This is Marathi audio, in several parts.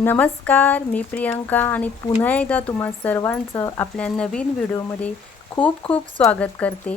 नमस्कार मी प्रियंका आणि पुन्हा एकदा तुम्हा सर्वांचं आपल्या नवीन व्हिडिओमध्ये खूप खूप स्वागत करते.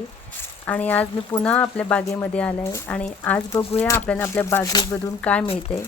आणि आज मी पुन्हा आपल्या बागेमध्ये आलं आहे आणि आज बघूया आपल्याला आपल्या बागेमधून काय मिळतं आहे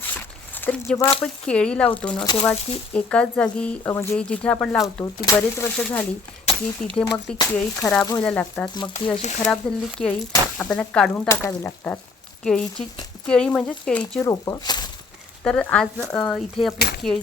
तर जेव्हा आपण केळी लावतो ना तेव्हा ती एकाच जागी म्हणजे जिथे आपण लावतो ती बरेच वर्ष झाली की तिथे मग ती केळी खराब व्हायला लागतात. मग ती अशी खराब झालेली केळी आपल्याला काढून टाकावी लागतात. केळीची केळी म्हणजेच केळीची रोपं. तर आज इथे आपली केळी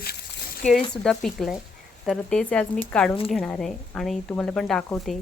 केळीसुद्धा पिकलं आहे तर तेच आज मी काढून घेणार आहे आणि तुम्हाला पण दाखवते.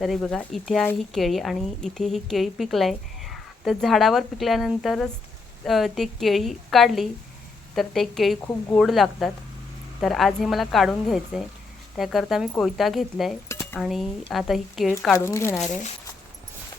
तर हे बघा इथे आहे ही केळी आणि इथे ही केळी पिकलं आहे तर झाडावर पिकल्यानंतरच ते केळी काढली तर ते केळी खूप गोड लागतात. तर आज हे मला काढून घ्यायचं आहे त्याकरता मी कोयता घेतला आहे आणि आता ही केळी काढून घेणार आहे.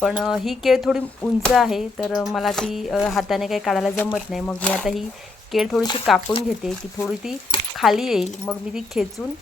पण ही केळ थोडी उंच आहे तर मला ती हाताने काही काढायला जमत नाही. मग मी आता ही केळ थोडीशी कापून घेते की थोडी ती खाली येईल. मग मी ती खेचून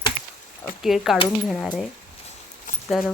केळ काढून घेणार आहे. तर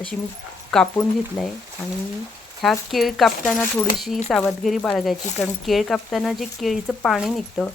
अशी मी कापून घेतलं आहे आणि ह्या केळ कापताना थोडीशी सावधगिरी बाळगायची. कारण केळ कापताना जे केळीचं पाणी निघतं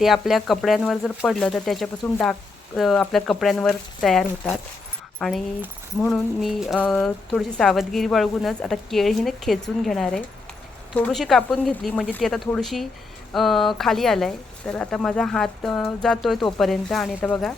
ते आपल्या कपड्यांवर जर पडलं तर त्याच्यापासून डाग आपल्या कपड्यांवर तयार होतात. आणि म्हणून मी थोडीशी सावधगिरी बाळगूनच आता केळ हिने खेचून घेणार आहे. थोडीशी कापून घेतली म्हणजे ती आता थोडीशी खाली आलं आहे तर आता माझा हात जातो आहे तोपर्यंत आणि आता बघा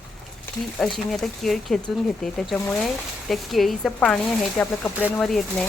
की अशी मी आता केळ खेचून घेते. त्याच्यामुळे त्या केळीचं पाणी आहे ते आपल्या कपड्यांवर येत नाही.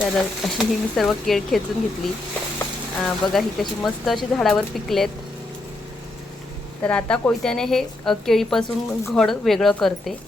तर अशी ही मी सर्व केळ खेचून घेतली. बघा ही कशी मस्त अशी झाडावर पिकलेत. तर आता कोयत्याने हे केळीपासून घड वेगळं करते.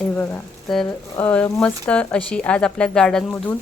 हे बघा. तर मस्त अशी आज आपल्या गार्डनमधून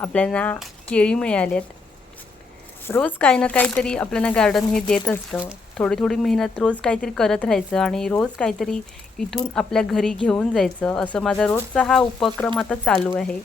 आपल्याला केळी मिळाल्यात. रोज काही ना काहीतरी आपल्याला गार्डन हे देत असतं. थोडी थोडी मेहनत रोज काहीतरी करत राहायचं आणि रोज काहीतरी इथून आपल्या घरी घेऊन जायचं. असं माझा रोजचा हा उपक्रम आता चालू आहे.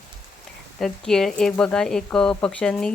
तर केळ एक बघा एक पक्ष्यांनी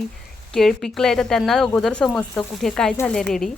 केळ पिकलं आहे तर त्यांना अगोदर समजतं कुठे काय झाले रेडी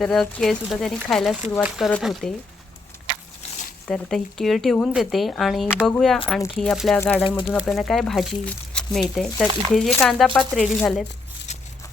तर केळसुद्धा त्यांनी खायला सुरुवात करत होते. तर आता ही केळ ठेवून देते आणि बघूया आणखी आपल्या गार्डनमधून आपल्याला काय भाजी मिळते. तर इथे जे कांदा पात रेडी झालेत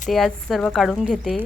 ते आज सर्व काढून घेते.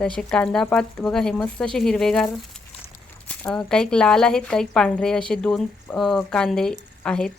तसे कांदा पात बघा हे मस्त असे हिरवेगार काही लाल आहेत काही पांढरे असे दोन कांदे आहेत.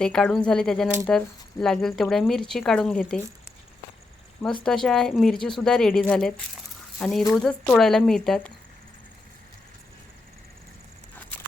ते काढून झाले त्याच्यानंतर लागेल तेवढ्या मिरची काढून घेते. मस्त अशा मिरचीसुद्धा रेडी झालेत आणि रोजच तोडायला मिळतात.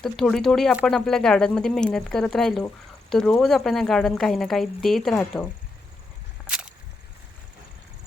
तर थोडी थोडी आपण आपल्या गार्डनमध्ये मेहनत करत राहिलो तर रोज आपल्याला गार्डन काही ना काही देत राहतं.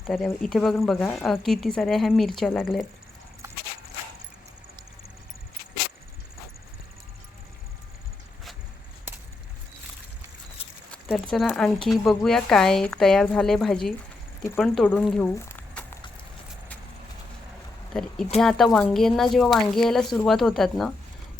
तर इथे बघून बघा किती साऱ्या ह्या मिरच्या लागल्यात. तर चला आणखी बघूया काय तयार झाले भाजी ती पण तोडून घेऊ. तर इथे आता वांग्यांना जेव्हा वांगी यायला सुरुवात होतात ना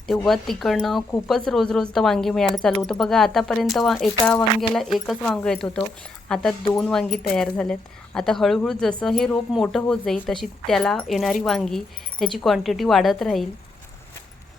तेव्हा तिकडनं खूपच रोज रोज तर वांगी मिळायला चालू होतं. बघा आतापर्यंत वा एका वांग्याला एकच वांगं येत होतं. आता दोन वांगी तयार झालेत आता हळूहळू जसं हे रोप मोठं होत जाईल तशी त्याला येणारी वांगी त्याची क्वांटिटी वाढत राहील.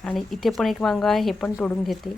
आणि इथे पण एक वांगा आहे हे पण तोडून घेते.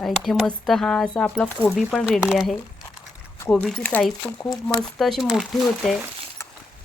इथे मस्त हा असा आपला कोबी पण रेडी आहे. कोबीची साईज पण खूप मस्त अशी मोठी होते.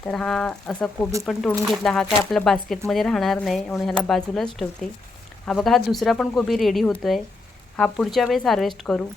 तर हा असा कोबी पण तोडून घेतला. हा काय आपल्या बास्केटमध्ये राहणार नाही म्हणून ह्याला बाजूलाच ठेवते. हा बघा हा दुसरा पण कोबी रेडी होतो आहे हा पुढच्या वेळेस हार्वेस्ट करू.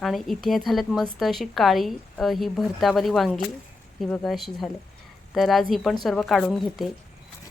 आणि इथे झाल्यात मस्त अशी काळी ही भरतावाली वांगी. ही बघा अशी झाली. तर आज ही पण सर्व काढून घेते.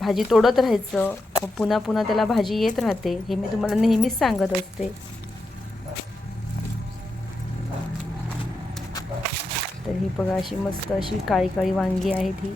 भाजी तोडत राहायचं. मग पुन्हा पुन्हा त्याला भाजी येत राहते. हे मी तुम्हाला नेहमीच सांगत असते. तर ही बघा अशी मस्त अशी काळी काळी वांगी आहेत ही.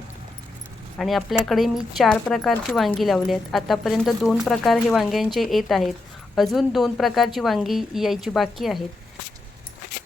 आणि आपल्याकडे मी चार प्रकारची वांगी लावली आहेत. आतापर्यंत दोन प्रकार हे वांग्यांचे येत आहेत. अजून दोन प्रकारची वांगी यायची बाकी आहेत.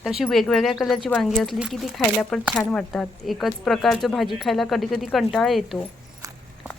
तर अशी वेगवेगळ्या कलरची वांगी असली की ती खायला पण छान वाटतात. एकच प्रकारचं भाजी खायला कधी कधी कंटाळा येतो.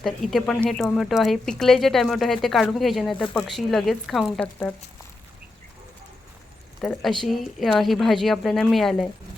तर इथे पण हे टोमॅटो आहे. पिकले जे टोमॅटो आहे ते काढून घ्यायचे नाही तर पक्षी लगेच खाऊन टाकतात. तर अशी ही भाजी आपल्याला मिळाली आहे.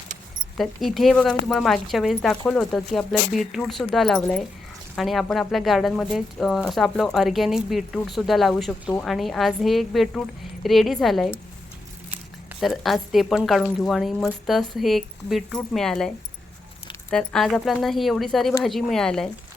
तर इथे बघा मी तुम्हाला मागच्या वेळेस दाखवलं होतं की आपलं बीटरूटसुद्धा लावलं आहे आणि आपण आपल्या गार्डनमध्ये असं आपलं ऑर्गॅनिक बीटरूटसुद्धा लावू शकतो. आणि आज हे एक बीटरूट रेडी झालं आहे तर आज ते पण काढून घेऊ. आणि मस्त असं हे एक बीटरूट मिळालं आहे तर आज आपल्याला ही एवढी सारी भाजी मिळालं आहे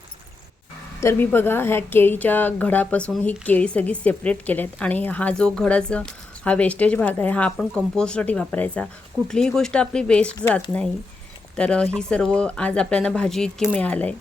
तर मी बघा ह्या केळीच्या घडापासून ही केळी सगळी सेपरेट केल्यात. आणि हा जो घडाचा हा वेस्टेज भाग आहे हा आपण कंपोस्टसाठी वापरायचा. कुठलीही गोष्ट आपली वेस्ट जात नाही. तर ही सर्व आज आपल्याला भाजी इतकी मिळालं आहे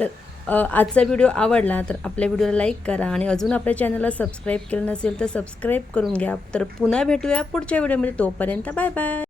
तर आजचा व्हिडिओ आवडला तर आपल्या व्हिडिओला लाईक करा आणि अजून आपल्या चॅनलला सबस्क्राईब केलं नसेल तर सबस्क्राईब करून घ्या. तर पुन्हा भेटूया पुढच्या व्हिडिओमध्ये तोपर्यंत बाय बाय